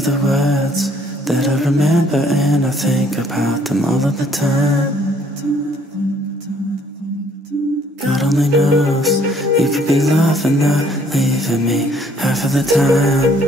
are the words that I remember and I think about them all of the time. God only knows you could be loving, not leaving me half of the time.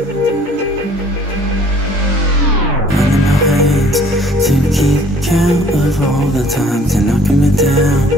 Running my hands to keep count of all the times you're knocking me down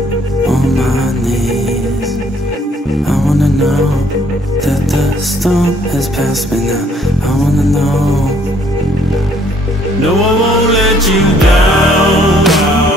on my knees. I wanna know that the storm has passed me now. I wanna know. No, I won't let you down.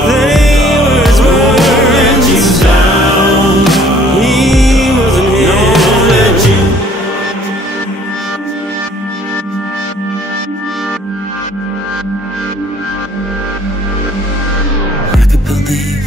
They were his Won't let you down. He wasn't No, I won't here. let you. I could believe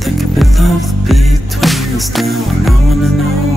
there could be love between us now, and I wanna know,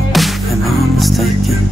am I mistaken?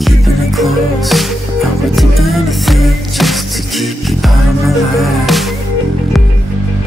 Keeping it close, I would do anything just to keep you part of my life.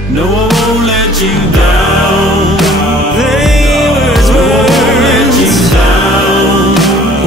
No, I won't let you down. They were his No, I won't let you down.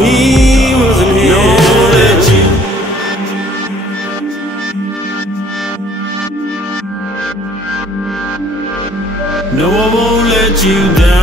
He wasn't No, I won't let you. No, I won't let you down.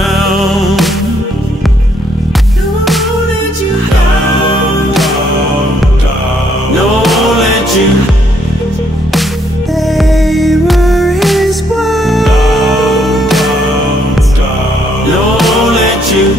Won't let you.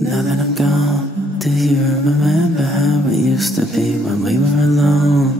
Now that I'm gone, do you remember how it used to be when we were alone?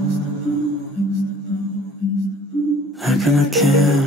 How can I care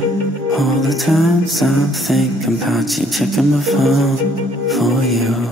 all the times I'm thinking about you, checking my phone for you?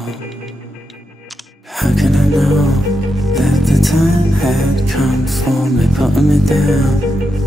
Putting me down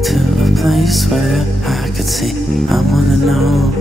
to a place where I could see? I wanna know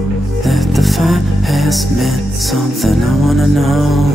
that the fight has meant something. I wanna know.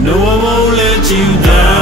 No, I won't let you down.